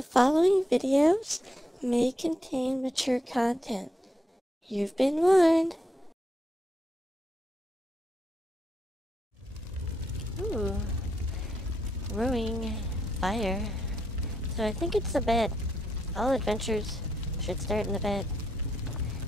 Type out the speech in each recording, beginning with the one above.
The following videos may contain mature content. You've been warned. Ooh. Brewing fire. So I think it's the bed. All adventures should start in the bed.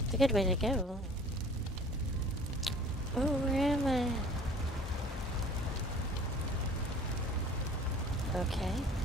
It's a good way to go. Oh, where am I? Okay.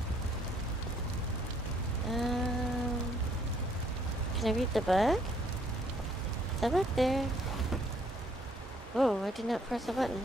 Um, can I read the book? Is that back there? Oh, I did not press a button.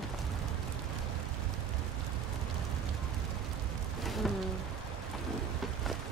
Hmm.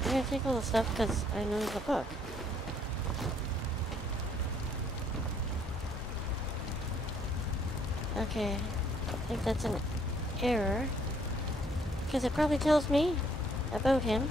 I'm gonna take all the stuff because I know the book. Okay, I think that's an error. Because it probably tells me about him.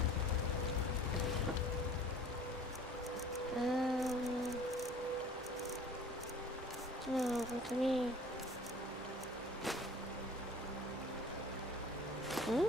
Um, no, but me. Hmm?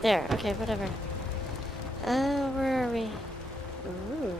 There, okay, whatever. Uh, where are we? Ooh.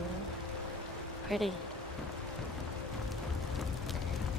Pretty.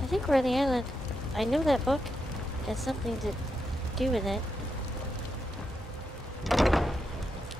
I think we're on the island. I know that book has something to do with it.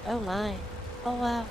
Oh my. Oh wow.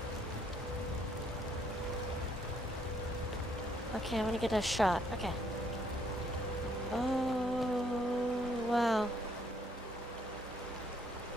Okay, I want to get a shot. Okay. Oh, wow.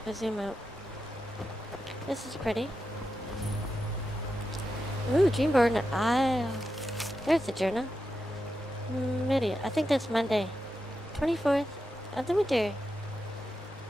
I zoom out. This is pretty. Ooh, Dreamboard Isle. There's the journal. Maybe. I think that's Monday. 24th of the winter.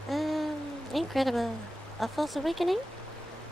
Um, incredible. A false awakening?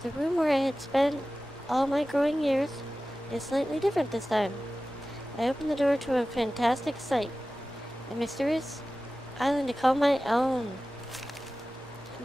The room where I had spent all my growing years is slightly different this time. I open the door to a fantastic sight. A mysterious island to call my own.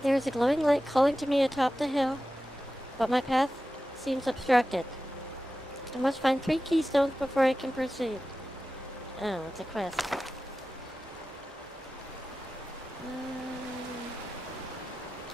There is a glowing light calling to me atop the hill, but my path seems obstructed. I must find three keystones before I can proceed. Oh, it's a quest. Um,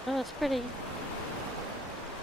oh, it's pretty.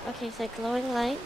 Okay, so glowing light.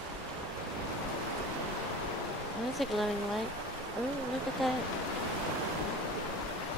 Oh, that's a glowing light. Oh, look at that.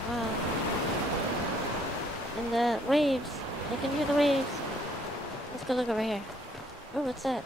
Wow. And the waves. I can hear the waves. Let's go look over here. Oh, what's that?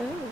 Ooh.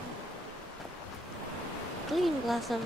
Gleam blossom.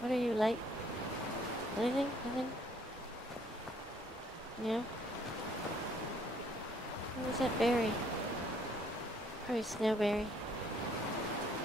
What are you like? Anything? Nothing? Yeah? What was that berry? Snowberry.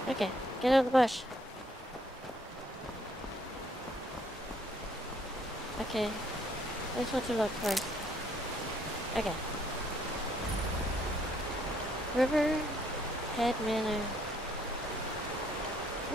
Okay, get out of the bush. Okay, I just want to look first. Okay. River Head Manor.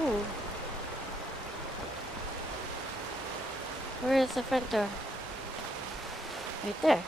Ooh. Where is the front door? Right there.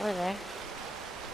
Over there.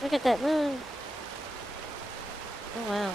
Look at that moon. Oh wow.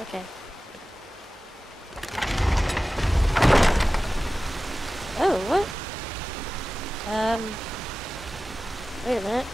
Okay. Oh, what? Um. Wait a minute.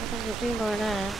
What is the dream or not?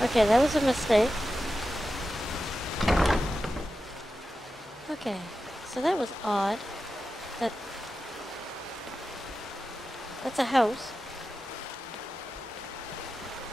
Okay, that was a mistake. Okay, so that was odd. That that's a house.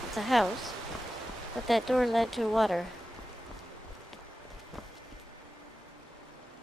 It's a house, but that door led to water.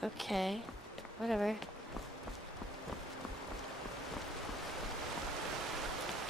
Okay, whatever.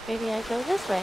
Maybe I go this way.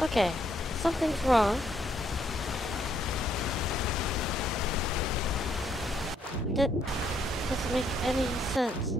Okay, something's wrong. That make any sense.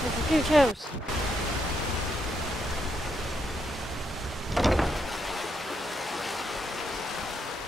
There's a huge house.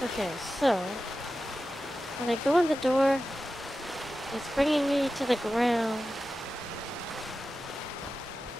Okay, so when I go in the door, it's bringing me to the ground.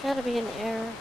Gotta be an error.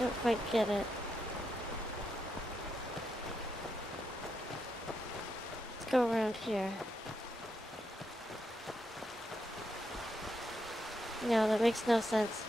Don't quite get it. Let's go around here. No, that makes no sense.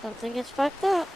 Something gets fucked up.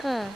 Huh.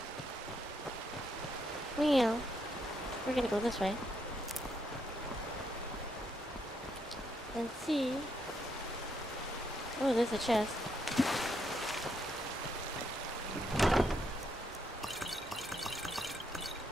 Well, we're gonna go this way. And see. Oh, there's a chest.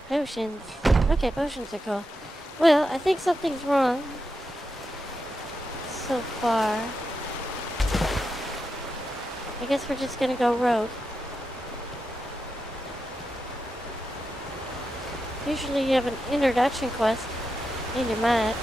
Potions. Okay, potions are cool. Well, I think something's wrong. So far. I guess we're just gonna go rogue. Usually you have an introduction quest in your map.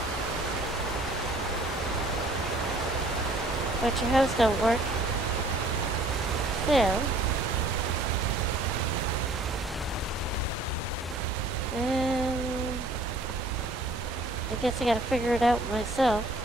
But your house don't work. So... Um, I guess I gotta figure it out myself.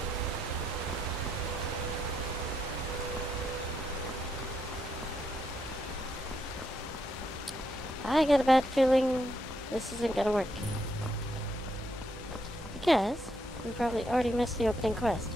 I got a bad feeling this isn't gonna work. Because we probably already missed the opening quest.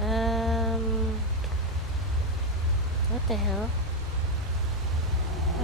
Um, what the hell?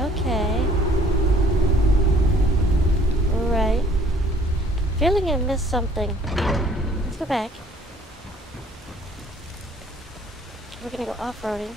Okay. Right. Feeling I missed something. Let's go back. We're gonna go off-roading.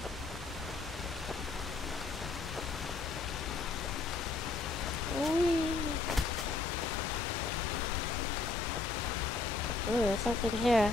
Ooh, there's something here.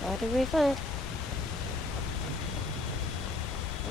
What did we find?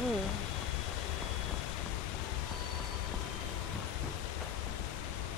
Ooh.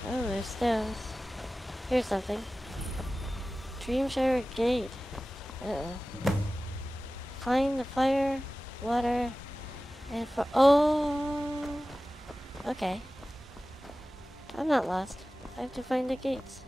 Oh, there's stones. Here's something. Dreamshire Gate. Uh-oh. Find the fire, water, and for- Oh! Okay. I'm not lost. I have to find the gates.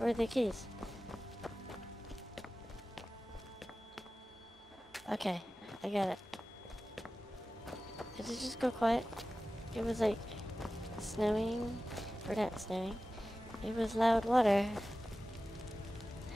Or the keys. Okay, I got it. Did it just go quiet? It was like snowing, or not snowing. It was loud water.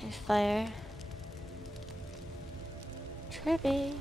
There's fire. Trippy.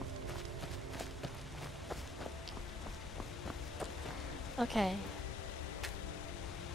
Okay.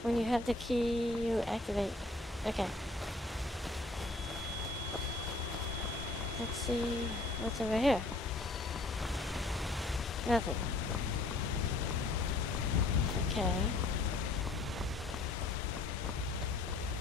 When you have the key, you activate. Okay. Let's see what's over here. Nothing. Okay.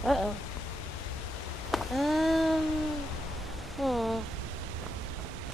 Uh-oh. Um... Hmm.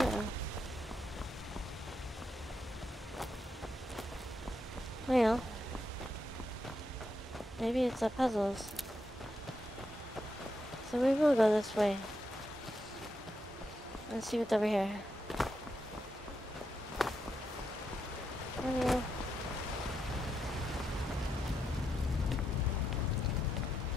Uh-oh. Well... Maybe it's the puzzles. So we will go this way. Let's see what's over here. Oh,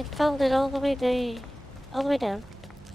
I found it all the way all the way down.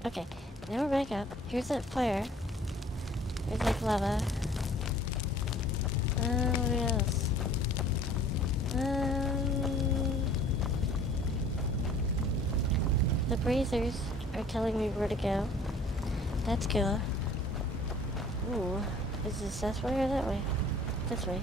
Okay, now we're back up. Here's that fire. There's like lava. Uh, what else? Um, the brazers are telling me where to go. That's good. Ooh, is this this way or that way? This way.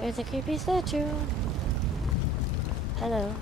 There's a creepy statue. Hello.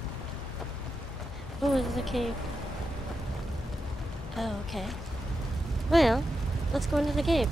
Oh, there's a cave. Oh, okay. Well, let's go into the cave.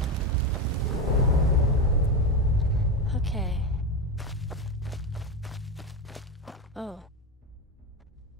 Okay. Oh.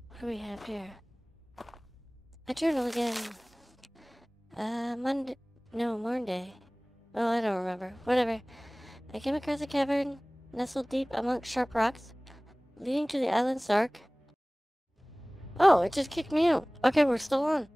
What do we have here? A journal again. Uh, Monday. No, Monday. Oh, I don't remember. Whatever. I came across a cavern nestled deep amongst sharp rocks, leading to the island Sark. Oh, it just kicked me out. Okay, we're still on.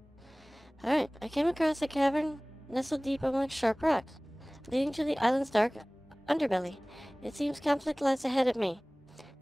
Alright, I came across a cavern nestled deep among sharp rocks. leading to the island's dark underbelly. It seems conflict lies ahead of me.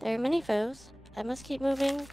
There are many foes. I must keep moving,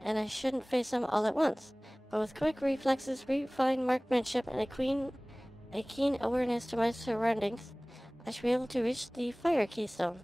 and I shouldn't face them all at once. But with quick reflexes, refined marksmanship, and a keen, a keen awareness to my surroundings, I should be able to reach the fire keystone.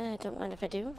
I don't mind if I do.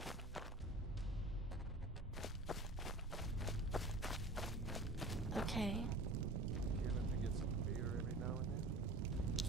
Okay.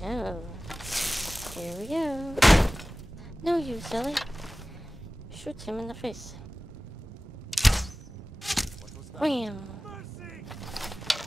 Oh. Here we go. No, you silly. Shoots him in the face. Wham!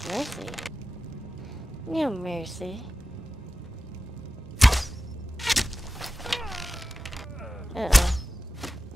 Mercy. No mercy. Uh-oh.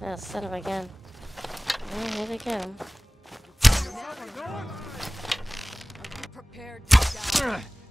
Oh, son of a gun. Oh, here they come.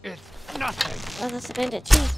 It's nothing. Oh, that's a bandit chief.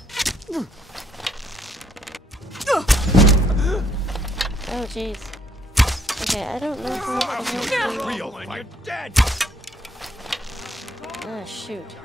Oh, jeez. Okay, I don't know who I have to... Real when you're dead. Oh, shoot.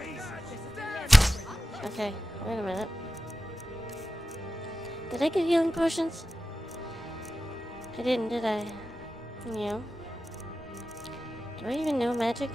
Okay, wait a minute. Did I get healing potions? I didn't, did I? No. Do I even know magic?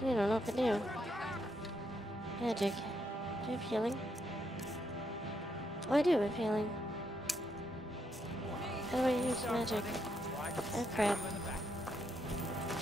I don't know if I do. Magic. Do I have healing? Oh, I do have healing. How do I use magic? Oh, crap.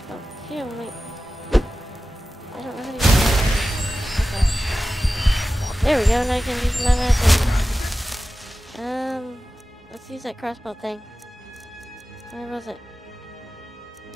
Oh, heal me. I don't know how to use magic. Okay. There we go, now I can use my magic. Um, let's use that crossbow thing. Where was it?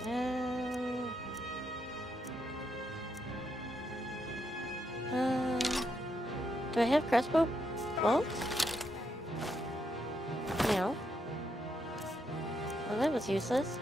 Um... Uh, do I have crossbow bolts? No. Well, that was useless.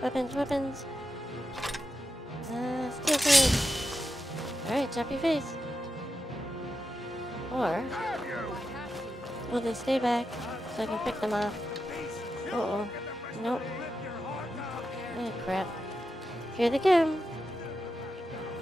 Weapons, weapons. Uh, steel face. Alright, your face. Or, will they stay back so I can pick them off? Uh oh. Nope. Oh, crap. Here they come.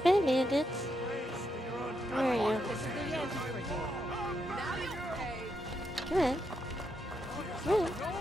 Hey, bandits. Where are you? Come on. Come on. Oh.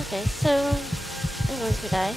Okay, so Going to die.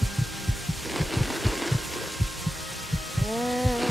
Um,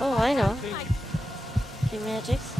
oh, I know. Okay, magics.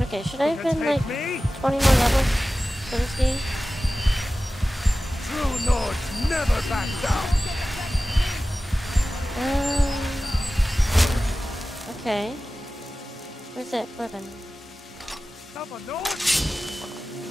Okay, should I have been like 20 more levels for this game? True Nords never back down. Um. Okay. Where's that weapon? A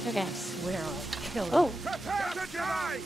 Okay. Swear I'll. Oh, to die.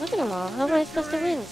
look at them all. How am I supposed to win?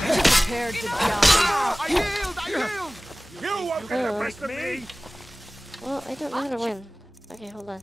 Prepared to die. I yield. I yield. You won't get the best of me. Well, I don't know how to win. Okay, hold on.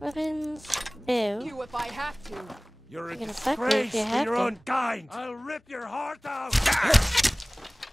Weapons. Bow. You if I have to. You're You're gonna fuck me if disgrace you to your to. own kind. I'll rip your heart out.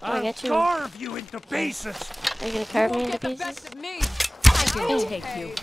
Oh, I I'll got you. carve you into pieces. Are you gonna carve me into get best pieces? of me. I can take you.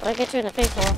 Well, I get you in the face hole.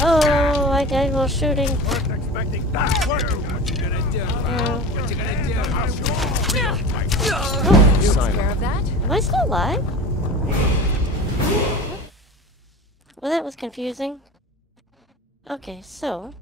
Oh, I died while shooting. Weren't expecting that, were you? What you gonna do? Oh, What you gonna You take care of that? am I still alive? Well, that was confusing. Okay, so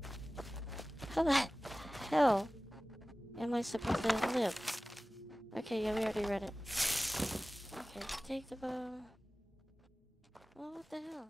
how the hell am I supposed to live? Okay, yeah, we already read it. Okay, take the bow. Well, what the hell?